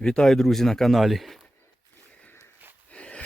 Вітаю, друзі, на каналі.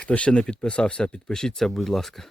Хто ще не підписався, підпишіться, будь ласка.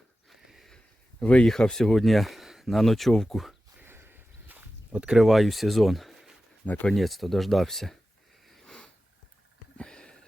Виїхав сьогодні на ночовку. Відкриваю сезон. Наконець-то дождався.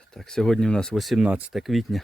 Так, сьогодні у нас 18 квітня.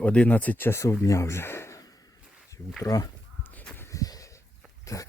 11 часов дня вже. Утра. Так.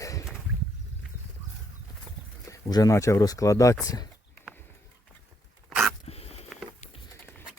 Вже почав розкладатися.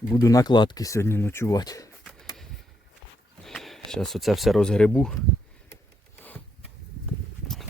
Буду накладки сьогодні ночувати. Зараз оце все розгребу.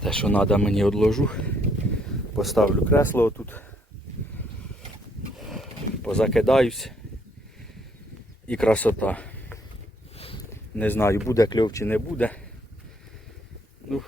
Те, що треба, мені одложу. Поставлю кресло отут. Позакидаюсь. І красота. Не знаю, буде кльов чи не буде. Ну,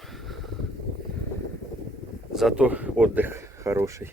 Зато віддих хороший.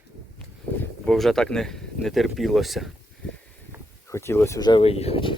Бо вже так не, не терпілося. Хотілося вже виїхати.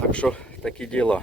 Так що такі діла.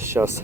Зараз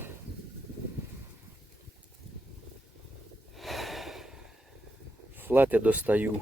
флети достаю,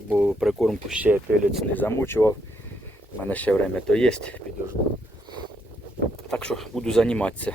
бо прикормку ще пелець не замучував. У мене ще время то є, підожду. Так що буду займатися.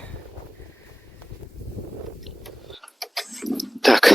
Так.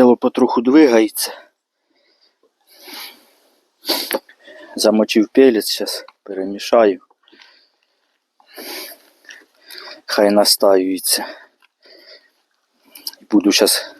Діло потроху двигається. Замочив пелець, зараз перемішаю. Хай настаюється. Буду зараз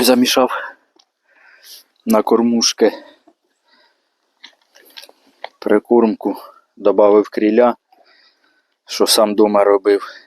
замішав на кормушки прикормку, додав кріля що сам дома робив.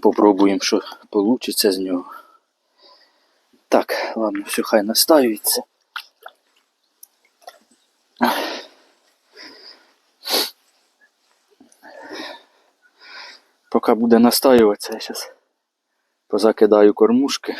Попробуємо, що вийде з нього. Так, ладно, все хай настаюється. Поки буде настаюватися, я зараз позакидаю кормушки.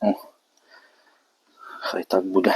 О, хай так буде.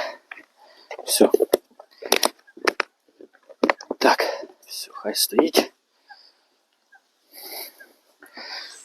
Все. Так, все, хай стоїть.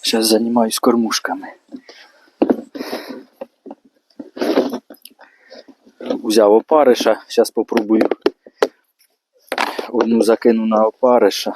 Зараз займаюсь кормушками. Взяв опариша, зараз попробую. Одну закину на опариша,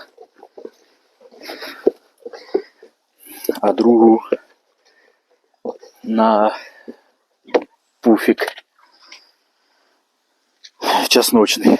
а другу на пуфик чесночний.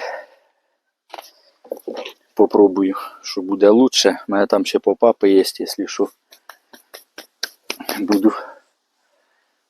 Попробую, що буде лучше. У мене там ще попапи є, якщо що. Буду.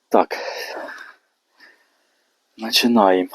Так. Починаємо.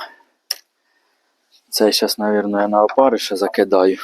Це зараз, мабуть, я на опариша закидаю.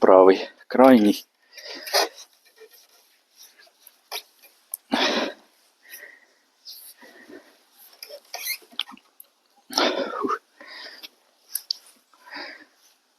Правий крайній.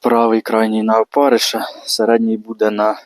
Правий крайній на опариша, середній буде на,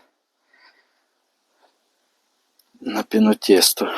на пінотєсто.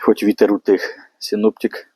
Хоч вітер утих. Синоптик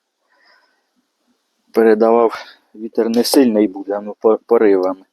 передавав, вітер не сильний буде, ну поривами.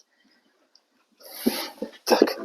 Так.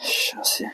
Щас я.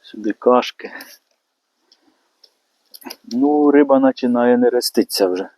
Сюди кашки. Ну, риба починає не реститься вже.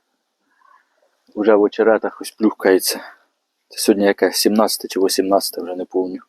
Уже в очеретах ось плюхкається. Це сьогодні яке 17 чи 18, вже не пам'ятаю.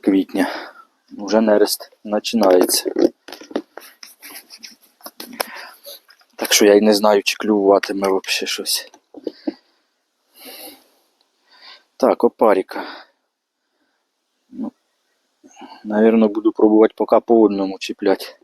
Квітня. Вже нерест починається. Так що я й не знаю, чи клюватиме взагалі щось. Так, опаріка. Ну, Навірно, буду пробувати поки по одному чіпляти.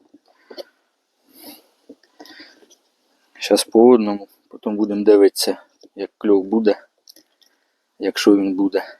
Зараз по одному, потім будемо дивитися, як кльов буде, якщо він буде.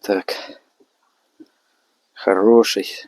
Так. Хороший.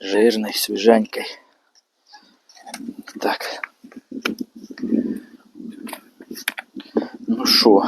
Жирний, свіженький. Так. Ну що,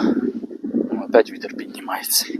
опять вітер піднімається.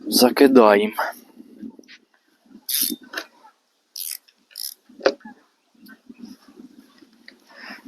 Закидаємо.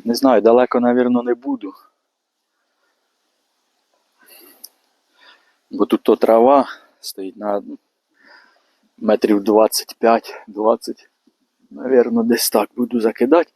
Не знаю, далеко, навірно, не буду. Бо тут то трава стоїть на метрів 25-20. Навірно, десь так буду закидати.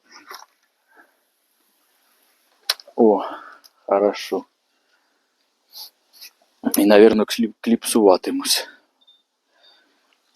О, хорошо. І, навірно, кліпсуватимусь.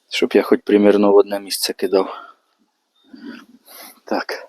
Щоб я хоч примірно в одне місце кидав. Так.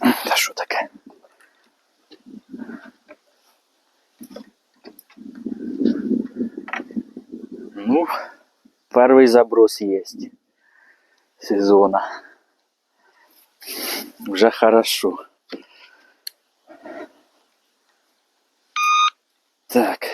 Та що таке? Ну, перший заброс есть сезона. Уже хорошо. Так.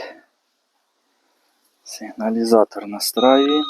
Сигнализатор настраиваем.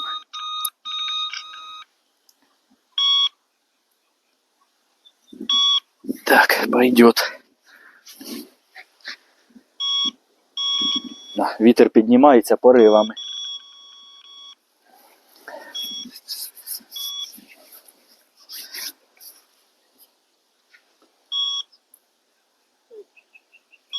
Да, вітер піднімається поривами.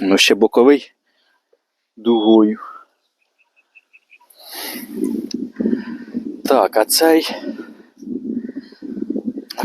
Ну, ще боковий дугою. Так, а цей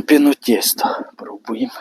пінотісто пробуємо.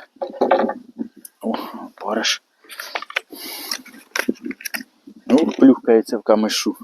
О, париш. Ну, плюхкається в камешу.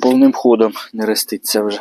Повним ходом не реститься вже.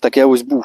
Так я ось був.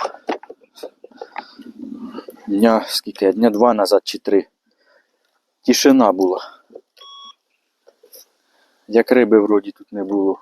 Дня скільки? Дня два назад чи три. Тишина була. Як риби вроді тут не було.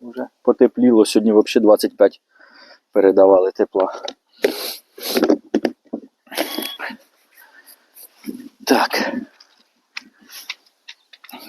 Вже потепліло, сьогодні взагалі 25 передавали тепла. Так.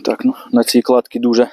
Так, ну, на цій кладці дуже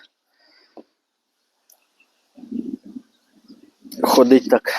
ходить так.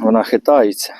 Вона хитається,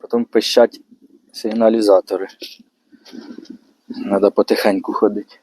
потім пищать сигналізатори. Треба потихеньку ходити.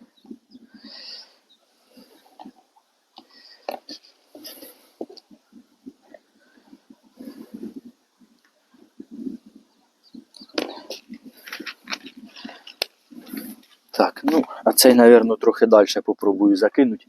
Так, ну, а цей, напевно, трохи далі попробую закинути.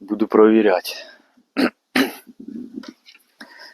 Буду провіряти.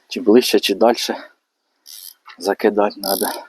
Чи ближче, чи далі закидати треба.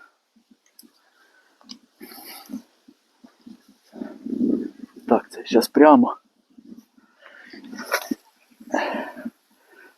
Так, це зараз прямо.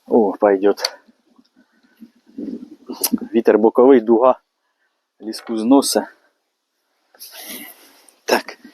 О, пойдет. Вітер боковий, дуга, ліску зноса. Так.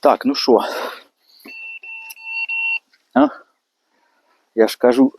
Так, ну що? А? Я ж кажу,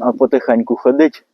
а потихеньку ходить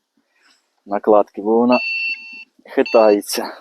накладки, бо вона хитається.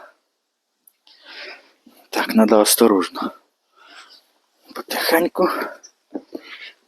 Так, треба осторожно. Потихеньку.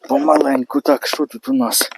Помаленьку. Так, що тут у нас?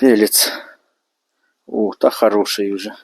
Пелець. О, та хороший уже.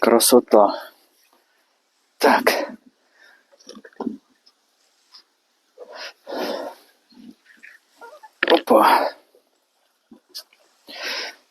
Красота. Так. Опа.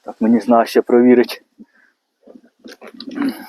Так, мені знає ще провірити.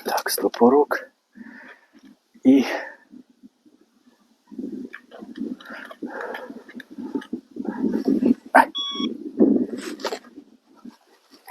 Так, стопорок. І.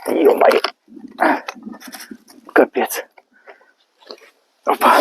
Ё-моё. Капець. Опа.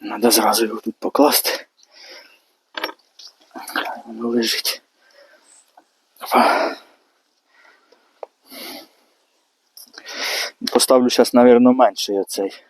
Надо зразу його тут покласти. Воно лежить. Поставлю зараз, напевно, менший оцей.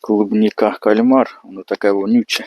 Клубніка кальмар, воно таке вонюче.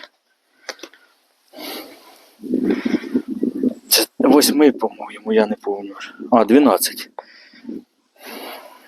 восьми, по-моєму, я не пам'ятаю. А, 12.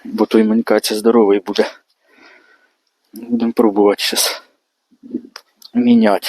Бо той мені кажеться здоровий буде. Будемо пробувати зараз. Міняти.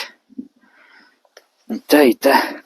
І те, і те.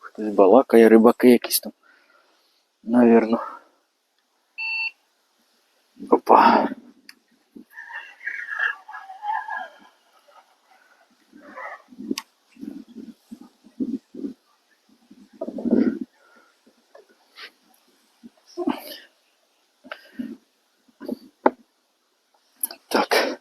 Хтось балакає, рибаки якісь там. Навірно. Опа. Так.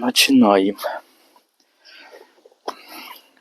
Починаємо.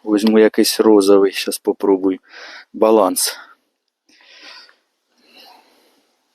Візьму якийсь розовий, зараз попробую. Баланс.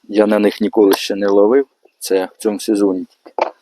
Я на них ніколи ще не ловив. Це в цьому сезоні тільки.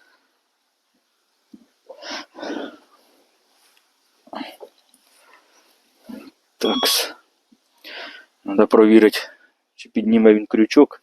Так. Треба провірити, чи підніме він крючок.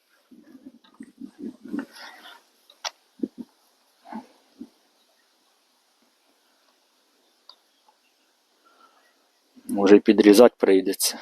Може й підрізати прийдеться.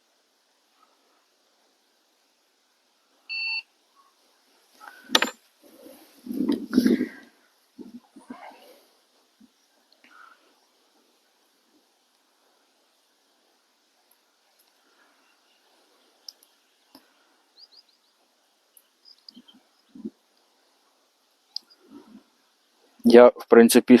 Я, в принципі,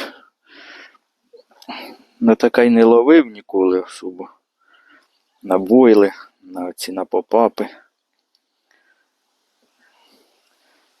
на така й не ловив ніколи особо. На бойли, на ці на попапи.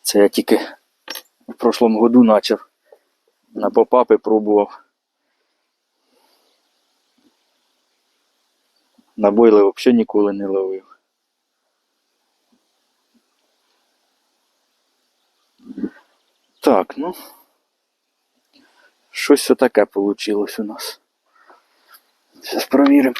Це я тільки в прошлому году почав. На попапи пробував. На бойли взагалі ніколи не ловив. Так, ну. Щось отаке вийшло у нас. Зараз провіримо.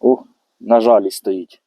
О, на жалі стоїть.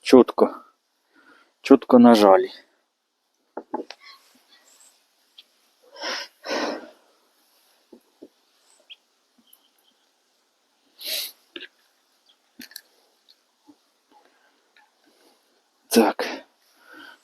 Чітко. Чітко на жалі. Так.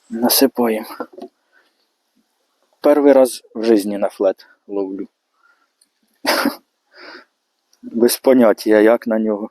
Насипаємо. Перший раз в житті на флет ловлю. Без поняття, як на нього.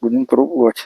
Будемо пробувати.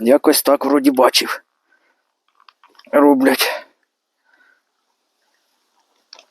Якось так вроді бачив. Роблять.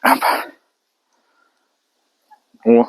Опа. О.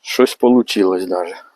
Щось получилось даже.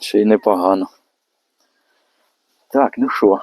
Ще й непогано. Так, ну що.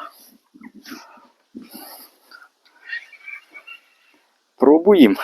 Пробуємо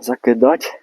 закидати.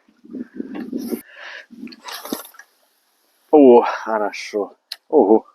О, хорошо. Ого.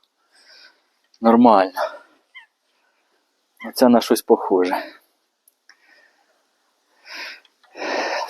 Нормально. Оце на щось похоже.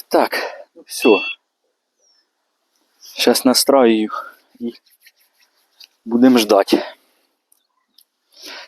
Так, ну все. Зараз настраюю і будемо ждати.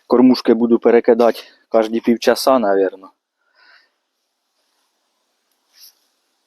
Кормушки буду перекидати кожні півчаса, напевно.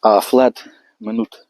А флет минут,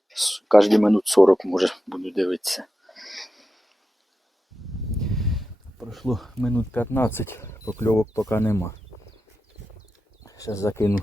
кожні минут 40 може буду дивитися. Пройшло минут 15, покльовок поки нема. Зараз закину.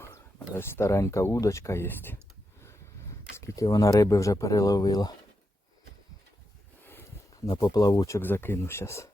Старенька удочка є. Скільки вона риби вже переловила. На поплавочок закину зараз.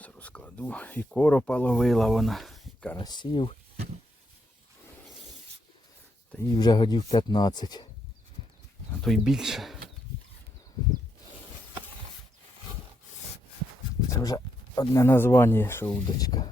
Зараз розкладу. І коропа ловила вона, і карасів. Та їй вже годів 15. А то й більше. Це вже одне названня, що удочка.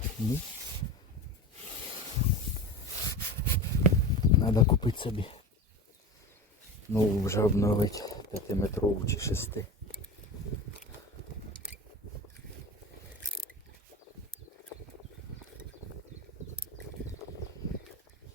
Надо купить собі. Ну вже обновить 5-метрову чи шести.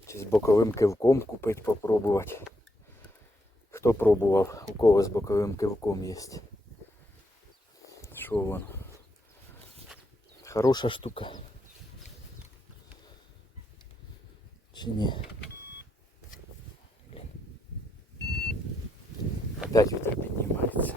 Чи з боковим кивком купить, попробувати. Хто пробував, у кого з боковим кивком є. Що воно? Хороша штука. Чи ні? Опять вітер піднімається.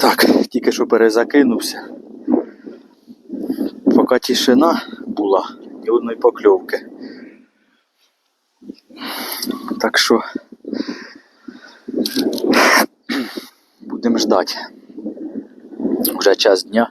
Так, тільки що перезакинувся. Поки тишина була, ні одної покльовки. Так що будемо ждати. Вже час дня.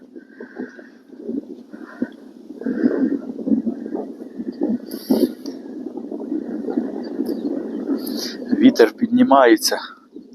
Вітер піднімається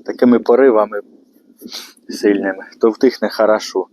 такими поривами сильними, то втихне хорошо.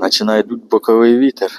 Починає дуть боковий вітер.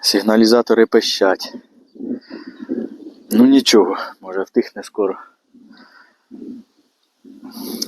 Сигналізатори пищать. Ну нічого, може втихне скоро.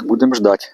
Будемо ждати.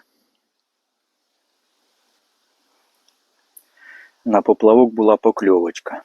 На поплавок була покльовочка.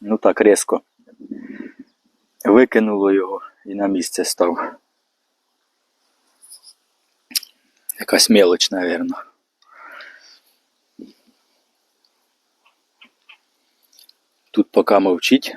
Ну так, різко. Викинуло його і на місце став. Якась мелоч, напевно. Тут поки мовчить.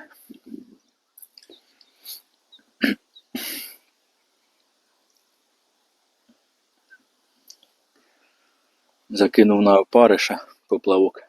Закинув на опариша поплавок.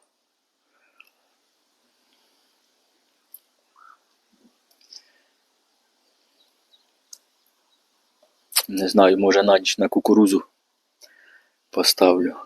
Не знаю, може на ніч на кукурузу поставлю.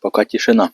Пока тишина.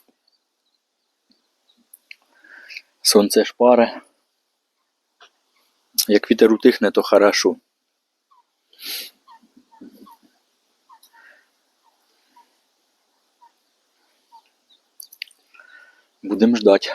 Сонце шпаре. Як вітер утихне, то хорошо. Будемо ждати.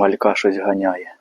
Малька щось ганяє.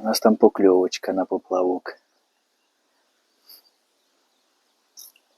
У нас там покльовочка на поплавок.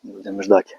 Будемо ждати.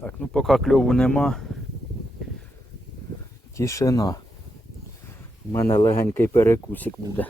Так, ну поки кльову нема. Тишина. У мене легенький перекусик буде.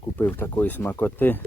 Купив такої смакоти.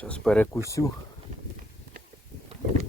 Зараз перекусю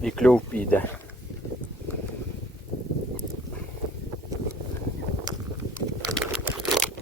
і кльов піде.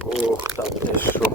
Ох, там ти що.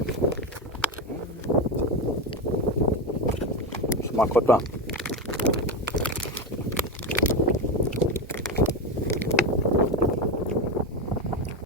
Смакота.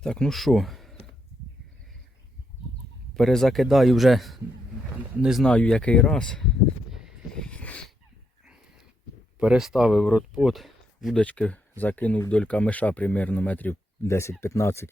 Так, ну що. Перезакидаю вже не знаю який раз. Переставив ротпот, удочки закинув вдоль камиша примерно метрів 10-15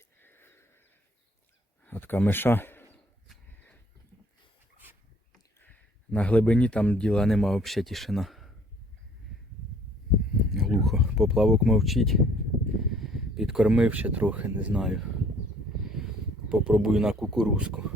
от камиша. На глибині там діла нема взагалі тишина. Глухо. Поплавок мовчить. Підкормив ще трохи, не знаю. Попробую на кукурузку.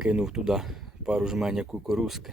Кинув туди пару жменя кукурузки.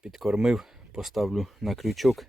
Підкормив, поставлю на крючок.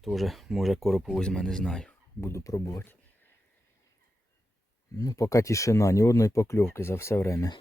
Тоже, може коропу візьме, не знаю. Буду пробувати. Ну, поки тишина, ні одної покльовки за все время.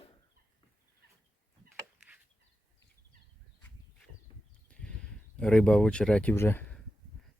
Риба в очереті вже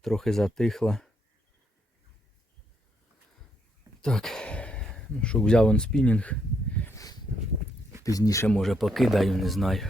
трохи затихла. Так, ну що, взяв он спінінг. Пізніше може покидаю, не знаю.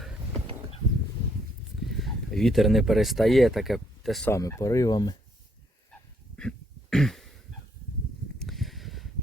Вітер не перестає, таке те саме поривами.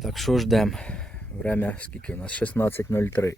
Так що ждем? Время скільки у нас? 16.03.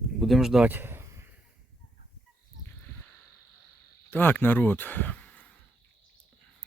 Будемо ждати. Так, народ.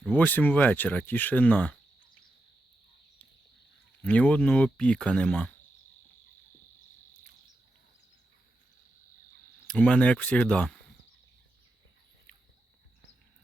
8 вечора, тишина. Ні одного піка нема. У мене як завжди.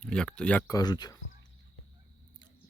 Як, як кажуть,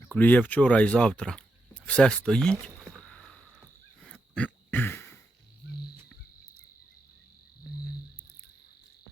клює вчора і завтра. Все стоїть.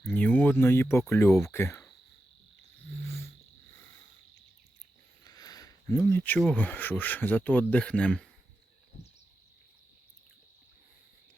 Ні одної покльовки. Ну нічого, що ж, зато віддихнем.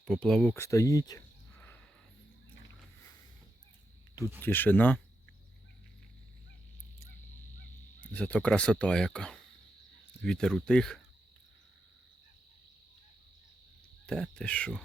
Поплавок стоїть. Тут тишина. Зато красота яка. Вітер утих. Те ти що?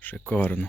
Шикарно.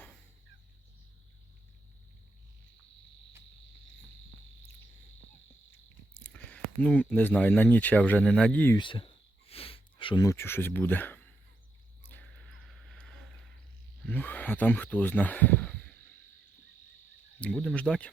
Ну, не знаю, на ніч я вже не надіюся, що ночі щось буде. Ну, а там хто зна. Будемо ждати.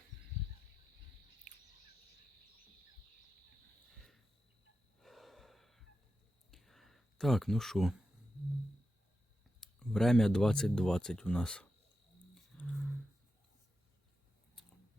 Так, ну що. Время 20.20 у нас.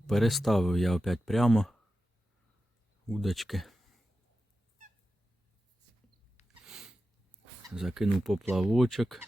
Переставив я опять прямо удочки. Закинув поплавочок,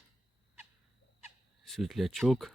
світлячок,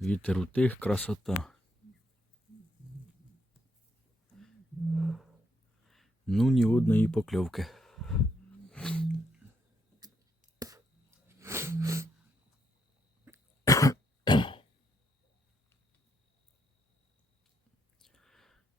вітер утих, красота. Ну, ні одної покльовки.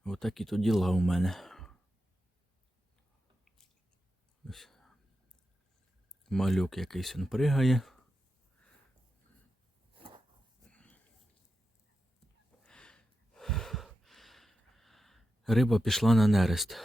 Отакі то діла у мене. Ось. Малюк якийсь він пригає. Риба пішла на нерест.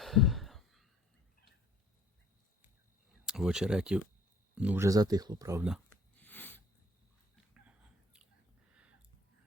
В очереті ну, вже затихло, правда.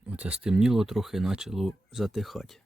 Оце стемніло трохи, почало затихати.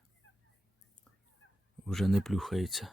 Вже не плюхається.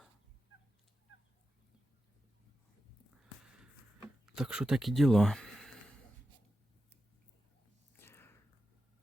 Так що такі діла.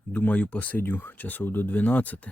Думаю, посидю часов до 12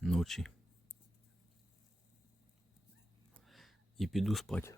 ночі. І піду спати.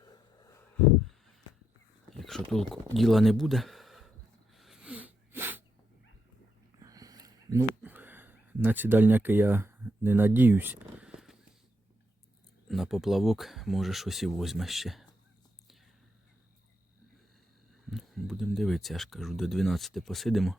Якщо толку діла не буде. Ну, на ці дальняки я не надіюсь. На поплавок може щось і возьме ще. Ну, Будемо дивитися, я ж кажу, до 12 посидимо.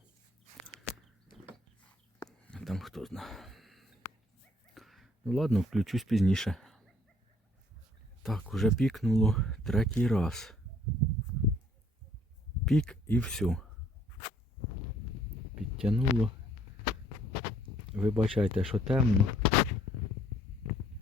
А там хто зна. Ну ладно, включусь пізніше. Так, уже пікнуло третій раз. Пік і все. Підтягнуло. Вибачайте, що темно.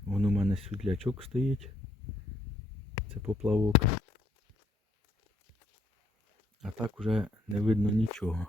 Вон у мене світлячок стоїть. Це поплавок. А так уже не видно нічого.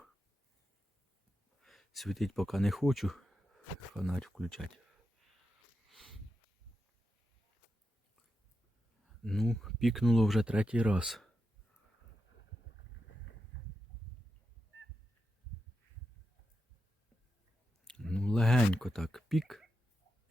Світить поки не хочу. Фонарь включати. Ну, пікнуло вже третій раз. Ну, легенько так, пік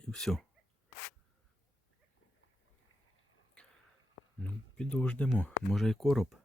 і все. Ну, підождемо, може і короб.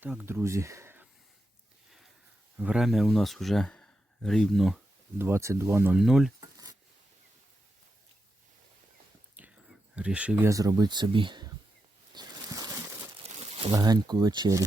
Так, друзі. Время у нас вже рівно 22.00. Рішив я зробити собі легеньку вечерю.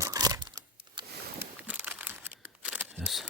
Зараз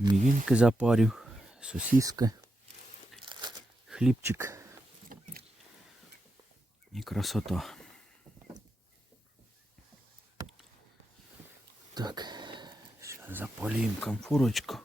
мівінки запарю, сосиски, хлібчик і красота. Так, зараз запалюємо комфорочку.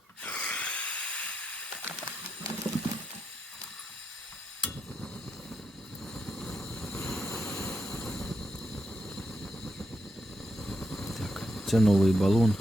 Так, це новий балон.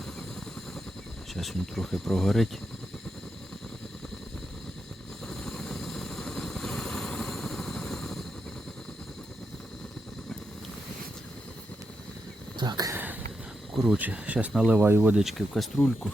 Зараз він трохи прогорить. Так, коротше, зараз наливаю водички в каструльку.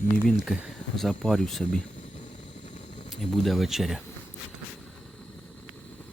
Мівінки запарю собі. І буде вечеря.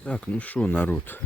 Так, ну що, народ.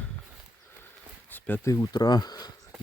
З 5 утра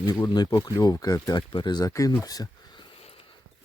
ні одної покльовки опять перезакинувся.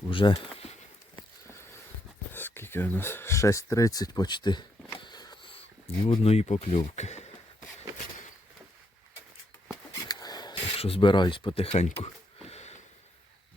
Уже скільки у нас? 6.30 почти. Ні одної покльовки. Так що збираюсь потихеньку.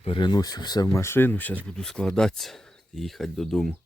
Переносю все в машину, зараз буду складатися і їхати додому.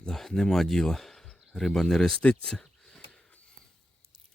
Да, нема діла. Риба не реститься.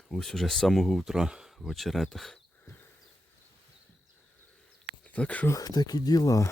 Ось уже з самого утра в очеретах. Так що такі діла.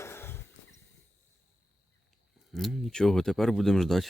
Ну, нічого, тепер будемо ждати,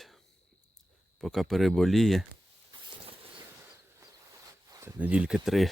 поки переболіє. Це недільки три.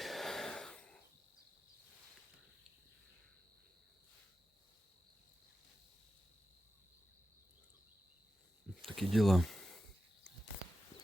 Такі діла.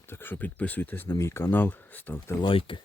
Так що підписуйтесь на мій канал, ставте лайки.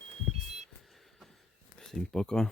Всім пока.